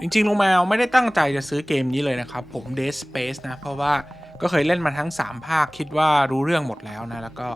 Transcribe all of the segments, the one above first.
จริงๆลุงแมวไม่ได้ตั้งใจจะซื้อเกมนี้เลยนะครับ ผม Dead Space นะ เพราะว่าก็เคยเล่นมาทั้ง 3 ภาคคิดว่ารู้เรื่องหมดแล้วนะ แล้วก็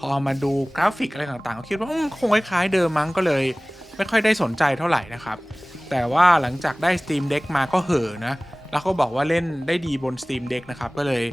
พอมาดูกราฟิกอะไรต่างๆก็คิดว่าอืมคงคล้ายๆเดิมมั้งก็เลย ไม่ค่อยได้สนใจเท่าไหร่นะครับ แต่ว่าหลังจากได้ Steam Deck มาก็เห่อะนะ แล้วก็บอกว่าเล่นได้ดีบน Steam Deck นะครับ ก็เลย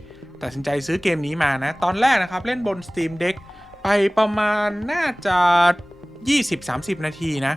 ตัดสินใจซื้อเกมนี้มานะ ตอนแรกนะครับเล่นบน Steam Deck ไปประมาณน่าจะ 20-30 นาทีนะ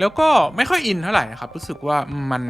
แล้วก็ไม่ค่อยอินเท่าไหร่นะครับ รู้สึกว่ามัน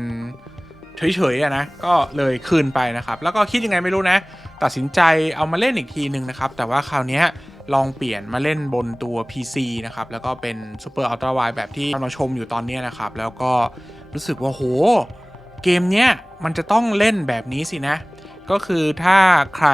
เฉยๆอะนะ ก็เลยคืนไปนะครับ แล้วก็คิดยังไงไม่รู้นะ ตัดสินใจเอามาเล่นอีกทีหนึ่งนะครับ แต่ว่าคราวนี้ลองเปลี่ยนมาเล่นบนตัว PC นะครับ แล้วก็เป็น Super Ultra Wide แบบที่เราชมอยู่ตอนนี้นะครับ แล้วก็รู้สึกว่าโห เกมเนี้ยมันจะต้องเล่นแบบนี้สินะ ก็คือถ้าใคร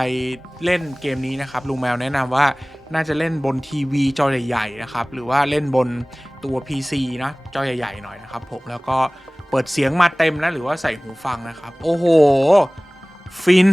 เล่นเกมนี้นะครับลุงแมวแนะนำว่า น่าจะเล่นบนทีวีจอใหญ่ๆนะครับ หรือว่าเล่นบนตัว PC นะจอใหญ่ ๆ หน่อยนะครับผมแล้วก็เปิดเสียงมาเต็มนะหรือว่าใส่หูฟังนะครับ โอ้โห ฟิน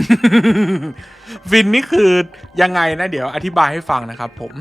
ฟินนี่คือยังไงนะ เดี๋ยวอธิบายให้ฟังนะครับผม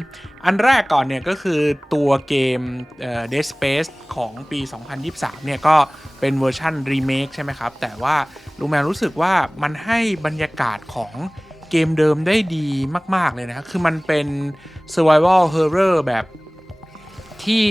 อันแรกก่อนเนี่ยก็คือตัวเกมเอ่อ Dead Space ของปี 2023 เนี่ยก็เป็นเวอร์ชันรีเมคใช่ไหมครับ แต่ว่าลุงแมวรู้สึกว่ามันให้บรรยากาศของ เกมเดิมได้ดีมาก ๆ เลยนะครับคือมันเป็น survival horror แบบที่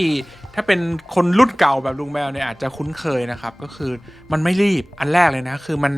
ถ้าเป็นคนรุ่นเก่าแบบลุงแมวเนี่ยอาจจะคุ้นเคยนะครับ ก็คือมันไม่รีบอันแรกเลยนะ คือมัน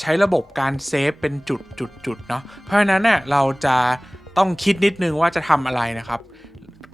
ใช้ระบบการเซฟเป็นจุดจุดจุดเนาะเพราะฉะนั้นเนี่ยเราจะต้องคิดนิดนึงว่าจะทำอะไรนะครับ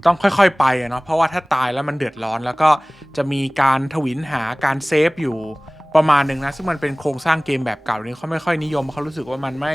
ต้องค่อยๆไปเนาะเพราะว่าถ้าตายแล้วมันเดือดร้อน แล้วก็จะมีการถวิลหาการเซฟอยู่ ประมาณหนึ่งนะซึ่งมันเป็นโครงสร้างเกมแบบเก่านี้เขาไม่ค่อยนิยมเขารู้สึกว่ามันไม่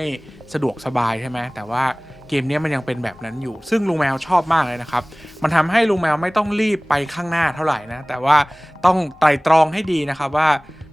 สะดวกสบายใช่ไหมแต่ว่าเกมนี้มันยังเป็นแบบนั้นอยู่ ซึ่งลุงแมวชอบมากเลยนะครับ มันทำให้ลุงแมวไม่ต้องรีบไปข้างหน้าเท่าไหร่นะ แต่ว่าต้องไตร่ตรองให้ดีนะครับว่า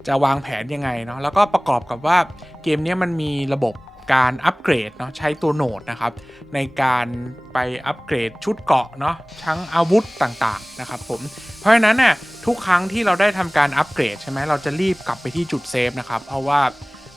จะวางแผนยังไงเนาะแล้วก็ประกอบกับว่าเกมนี้มันมีระบบ การอัปเกรดเนาะใช้ตัวโหนดนะครับ ในการไปอัปเกรดชุดเกาะเนาะทั้งอาวุธต่างๆนะครับผมเพราะฉะนั้นน่ะทุกครั้งที่เราได้ทำการอัปเกรดใช่ไหมเราจะรีบกลับไปที่จุดเซฟนะครับเพราะว่า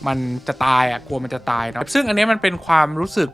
มันจะตายอะกลัวมันจะตายเนาะซึ่งอันนี้มันเป็นความรู้สึก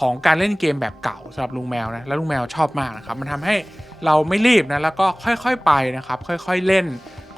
ของการเล่นเกมแบบเก่าสำหรับลุงแมวนะแล้วลุงแมวชอบมากนะครับมันทำให้เราไม่รีบนะแล้วก็ค่อยๆไปนะครับ ค่อยๆเล่น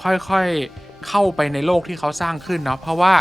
ค่อยๆเข้าไปในโลกที่เขาสร้างขึ้นเนาะเพราะว่า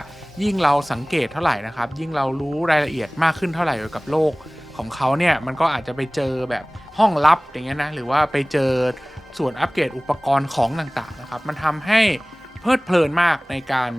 ยิ่งเราสังเกตเท่าไหร่นะครับ ยิ่งเรารู้รายละเอียดมากขึ้นเท่าไหร่เกี่ยวกับโลกของเขาเนี่ยมันก็อาจจะไปเจอแบบห้องลับอย่างเงี้ยนะหรือว่าไปเจอส่วนอัปเกรดอุปกรณ์ของต่างๆนะครับ มันทำให้เพลิดเพลินมากในการ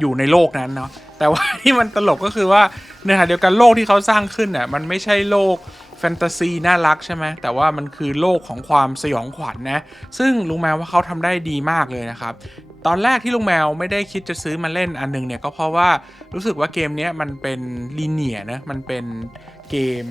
อยู่ในโลกนั้นเนาะแต่ว่าที่มันตลกก็คือว่าในขณะเดียวกันโลกที่เขาสร้างขึ้นเนี่ยมันไม่ใช่โลกแฟนตาซีน่ารักใช่ไหมแต่ว่ามันคือโลกของความสยองขวัญนนะซึ่งลุงแมวว่าเขาทำได้ดีมากเลยนะครับ ตอนแรกที่ลุงแมวไม่ได้คิดจะซื้อมาเล่นอันหนึงเนี่ยก็เพราะว่ารู้สึกว่าเกมนี้มันเป็นลีเนียนะมันเป็นเกม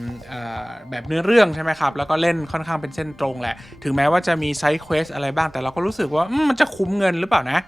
แบบเนื้อเรื่องใช่ไหมครับ แล้วก็เล่นค่อนข้างเป็นเส้นตรงแหละ ถึงแม้ว่าจะมีไซด์เควสอะไรบ้าง แต่เราก็รู้สึกว่ามมันจะคุ้มเงินหรือเปล่านะ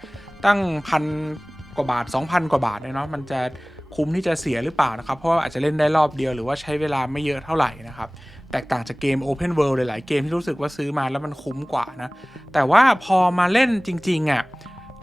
ตั้งพันกว่าบาท 2,000 กว่าบาทเนาะมันจะคุ้มที่จะเสียหรือเปล่านะครับ เพราะว่าอาจจะเล่นได้รอบเดียวหรือว่าใช้เวลาไม่เยอะเท่าไหร่นะครับแตกต่างจากเกม Open World หลายๆเกมที่รู้สึกว่าซื้อมาแล้วมันคุ้มกว่านะ แต่ว่าพอมาเล่นจริงๆอะ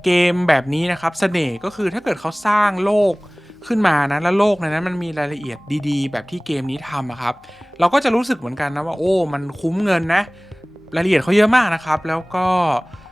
เกมแบบนี้นะครับเสน่ห์ก็คือถ้าเกิดเขาสร้างโลกขึ้นมานะแล้วโลกในนั้นมันมีรายละเอียดดีๆ แบบที่เกมนี้ทำอะครับ เราก็จะรู้สึกเหมือนกันนะว่าโอ้มันคุ้มเงินนะ รายละเอียดเขาเยอะมากนะครับ แล้วก็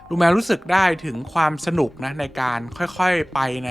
ลุงแมวรู้สึกได้ถึงความสนุกนะในการค่อยๆไปใน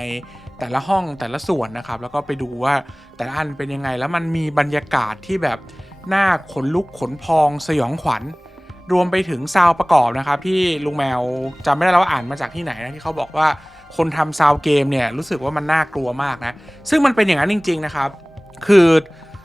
แต่ละห้องแต่ละส่วนนะครับ แล้วก็ไปดูว่าแต่ละอันเป็นยังไง แล้วมันมีบรรยากาศที่แบบน่าขนลุกขนพองสยองขวัญ รวมไปถึงซาวประกอบนะครับที่ลุงแมวจำไม่ได้แล้วว่าอ่านมาจากที่ไหนนะที่เขาบอกว่าคนทำซาวเกมเนี่ยรู้สึกว่ามันน่ากลัวมากนะซึ่งมันเป็นอย่างนั้นจริง ๆนะครับ คือ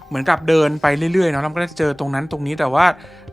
เหมือนกับเดินไปเรื่อยๆเนาะแล้วมันก็จะเจอตรงนั้นตรงนี้แต่ว่า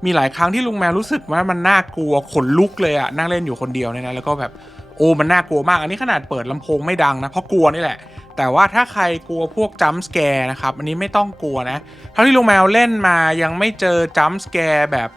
มีหลายครั้งที่ลุงแมวรู้สึกว่ามันน่ากลัวขนลุกเลยอะนั่งเล่นอยู่คนเดียวเนี่ยนะแล้วก็แบบโอ้มันน่ากลัวมาก อันนี้ขนาดเปิดลำโพงไม่ดังนะเพราะกลัวนี่แหละ แต่ว่าถ้าใครกลัวพวกจัมป์แกร์นะครับอันนี้ไม่ต้องกลัวนะเท่าที่ลุงแมวเล่นมายังไม่เจอจัมป์แกร์แบบ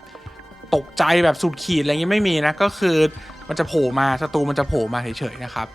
ตกใจแบบสุดขีดอะไรเงี้ยไม่มีนะ ก็คือมันจะโผล่มาศัตรูมันจะโผล่มาเฉยๆนะครับ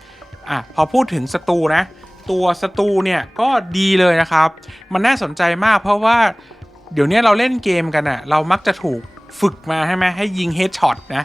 อะพอพูดถึงศัตรูนะ ตัวศัตรูเนี่ยก็ดีเลยนะครับ มันน่าสนใจมากเพราะว่าเดี๋ยวนี้เราเล่นเกมกันอะเรามักจะถูกฝึกมาใช่ไหมให้ยิงเฮดช็อตนะ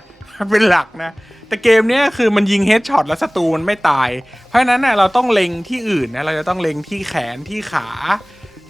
เป็นหลักนะ แต่เกมนี้คือมันยิงเฮดช็อตแล้วศัตรูมันไม่ตาย เพราะฉะนั้นน่ะเราต้องเล็งที่อื่นนะเราจะต้องเล็งที่แขนที่ขา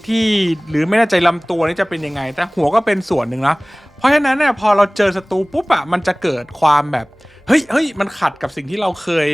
ที่หรือไม่แน่ใจลำตัวนี่จะเป็นยังไง แต่หัวก็เป็นส่วนหนึ่งนะเพราะฉะนั้นเนี่ยพอเราเจอศัตรูปุ๊บอะมันจะเกิดความแบบเฮ้ยเฮ้ยมันขัดกับสิ่งที่เราเคย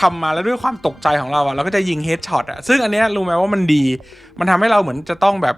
ทำมาแล้วด้วยความตกใจของเราอะเราก็จะยิงเฮดช็อตอะซึ่งอันเนี้ยรู้ไหมว่ามันดี มันทำให้เราเหมือนจะต้องแบบ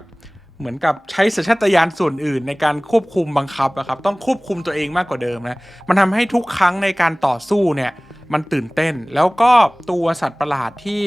เหมือนกับใช้สัญชาตญาณส่วนอื่น ในการควบคุมบังคับอะครับ ต้องควบคุมตัวเองมากกว่าเดิมนะมันทำให้ทุกครั้งในการต่อสู้เนี่ยมันตื่นเต้น แล้วก็ตัวสัตว์ประหลาดที่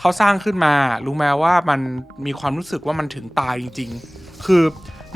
เขาสร้างขึ้นมา รู้ไหมว่ามันมีความรู้สึกว่ามันถึงตายจริง ๆ คือ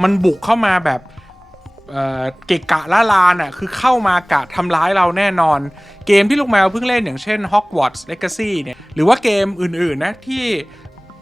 มันบุกเข้ามาแบบเเกะกะละลานอะคือเข้ามากะทำร้ายเราแน่นอน เกมที่ลูกแมวเพิ่งเล่นอย่างเช่น Hogwarts Legacy เนี่ยหรือว่าเกมอื่น ๆ นะ ที่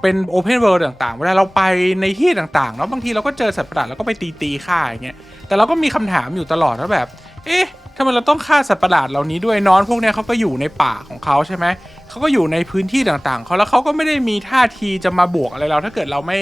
เป็น Open World ต่าง ๆ เวลาเราไปในที่ต่างๆเนาะบางทีเราก็เจอสัตว์ประหลาดแล้วก็ไปตีตีๆฆ่าอย่างเงี้ยแต่เราก็มีคำถามอยู่ตลอดว่าแบบ เอ๊ะทำไมเราต้องฆ่าสัตว์ประหลาดเหล่านี้ด้วยนอนพวกเนี้ยเขาก็อยู่ในป่าของเขาใช่ไหม เขาก็อยู่ในพื้นที่ต่างๆเขาแล้วเขาก็ไม่ได้มีท่าทีจะมาบวกอะไรเรา ถ้าเกิดเราไม่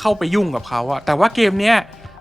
เข้าไปยุ่งกับเขาอะแต่ว่าเกมเนี้ย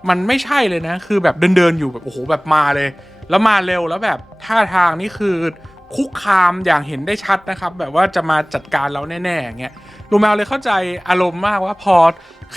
มันไม่ใช่เลยนะ คือแบบเดินๆอยู่แบบโอ้โหแบบมาเลย แล้วมาเร็วแล้วแบบท่าทางนี่คือคุกคามอย่างเห็นได้ชัดนะครับ แบบว่าจะมาจัดการเราแน่ๆอย่างเงี้ยลูแมวเลยเข้าใจอารมณ์มากว่าพอ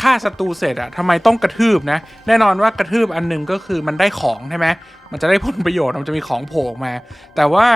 ฆ่าศัตรูเสร็จอะทำไมต้องกระทืบนะ แน่นอนว่ากระทืบอันหนึ่งก็คือมันได้ของใช่ไหมมันจะได้ผลประโยชน์มันจะมีของโผล่มา แต่ว่า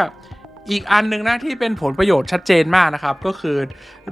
อีกอันหนึ่งนะที่เป็นผลประโยชน์ชัดเจนมากนะครับ ก็คือ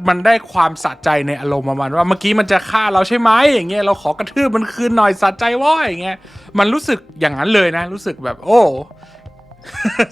มันได้ความสะใจในอารมณ์ประมาณว่าเมื่อกี้มันจะฆ่าเราใช่ไหมอย่างเงี้ยเราขอกระทืบมันคืนหน่อยสะใจว่าอย่างเงี้ยมันรู้สึกอย่างนั้นเลยนะ รู้สึกแบบโอ้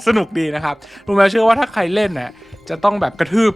สนุกดีนะครับลุงแมเชื่อว่าถ้าใครเล่นน่ะจะต้องแบบกระทืบ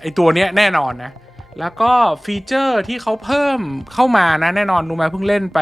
ไอตัวเนี้ยแน่นอนนะ แล้วก็ฟีเจอร์ที่เขาเพิ่มเข้ามานะแน่นอนลุงแมเพิ่งเล่นไป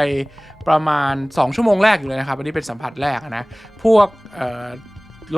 ประมาณ 2 ชั่วโมงแรกอยู่เลยนะครับอันนี้เป็นสัมผัสแรกนะ พวกเอ่อ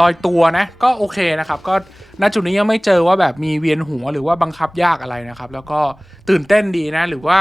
ลอยตัวนะ ก็โอเคนะครับ ก็ณจุดนี้ยังไม่เจอว่าแบบมีเวียนหัวหรือว่าบังคับยากอะไรนะครับ แล้วก็ตื่นเต้นดีนะ หรือว่า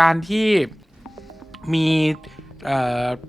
การที่มี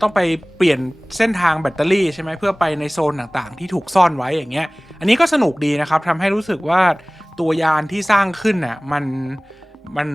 ต้องไปเปลี่ยนเส้นทางแบตเตอรี่ใช่ไหมเพื่อไปในโซนต่างๆ ที่ถูกซ่อนไว้อย่างเงี้ย อันนี้ก็สนุกดีนะครับทำให้รู้สึกว่าตัวยานที่สร้างขึ้นน่ะมันมัน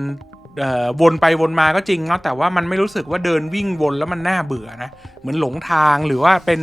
วนไปวนมาก็จริงเนาะแต่ว่ามันไม่รู้สึกว่าเดินวิ่งวนแล้วมันน่าเบื่อนะเหมือนหลงทางหรือว่าเป็น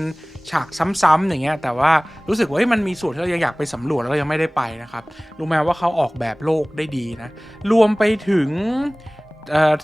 ฉากซ้ำๆอย่างเงี้ยแต่ว่ารู้สึกว่ามันมีส่วนที่เรายังอยากไปสำรวจแล้วเรายังไม่ได้ไปนะครับรู้ไหมว่าเขาออกแบบโลกได้ดีนะรวมไปถึง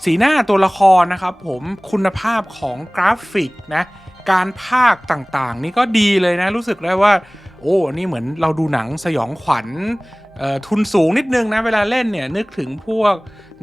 สีหน้าตัวละครนะครับ ผมคุณภาพของกราฟิกนะการภาคต่างๆ นี่ก็ดีเลยนะรู้สึกได้ว่า โอ้นี่เหมือนเราดูหนังสยองขวัญทุนสูงนิดนึงนะเวลาเล่นเนี่ยนึกถึงพวก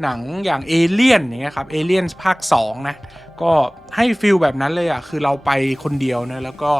หนังอย่างเอเลียนอย่างเงี้ยครับเอเลียนภาค 2 นะ ก็ให้ฟิลแบบนั้นเลยอะคือเราไปคนเดียวนะแล้วก็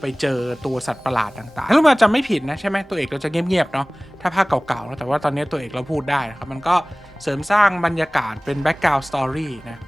ไปเจอตัวสัตว์ประหลาดต่างๆถ้าเราจำไม่ผิดนะใช่ไหมตัวเอกเราจะเงียบๆเนาะถ้าภาคเก่าๆนะแต่ว่าตอนนี้ตัวเอกเราพูดได้นะครับมันก็เสริมสร้างบรรยากาศเป็นแบ็กกราวด์สตอรี่นะ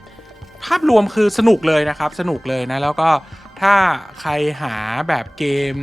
ภาพรวมคือสนุกเลยนะครับ สนุกเลยนะ แล้วก็ ถ้าใครหาแบบเกม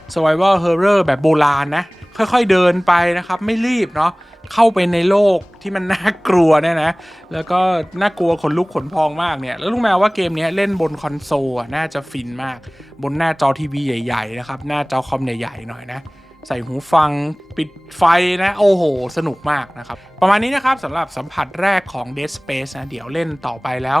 survival horror แบบโบราณนะ ค่อยๆเดินไปนะครับ ไม่รีบเนาะเข้าไปในโลกที่มันน่ากลัวเนี่ยนะ แล้วก็น่ากลัวขนลุกขนพองมากเนี่ย แล้วลุงแมวว่าเกมนี้เล่นบนคอนโซลน่าจะฟินมาก บนหน้าจอทีวีใหญ่ ๆ นะครับ หน้าจอคอมใหญ่ ๆ หน่อยนะ ใส่หูฟัง ปิดไฟนะ โอ้โห สนุกมากนะครับ ประมาณนี้นะครับสำหรับสัมผัสแรกของ Dead Space นะ เดี๋ยวเล่นต่อไปแล้ว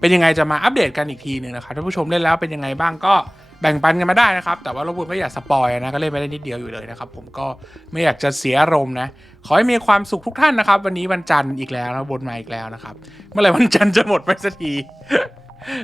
เป็นยังไงจะมาอัปเดตกันอีกทีหนึ่งนะครับท่านผู้ชมเล่นแล้วเป็นยังไงบ้างก็แบ่งปันกันมาได้นะครับ แต่ว่ารบกวนไม่อยากสปอยนะ ก็เล่นไปได้นิดเดียวอยู่เลยนะครับ ผมก็ไม่อยากจะเสียอารมณ์นะ ขอให้มีความสุขทุกท่านนะครับ วันนี้วันจันทร์อีกแล้วนะบนมาอีกแล้วนะครับ เมื่อไหร่วันจันทร์จะหมดไปสักที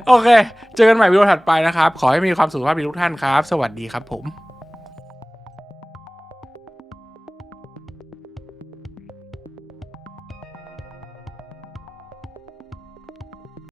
โอเค เจอกันใหม่วิดีโอถัดไปนะครับ ขอให้มีความสุขภาพดีทุกท่านครับ สวัสดีครับผม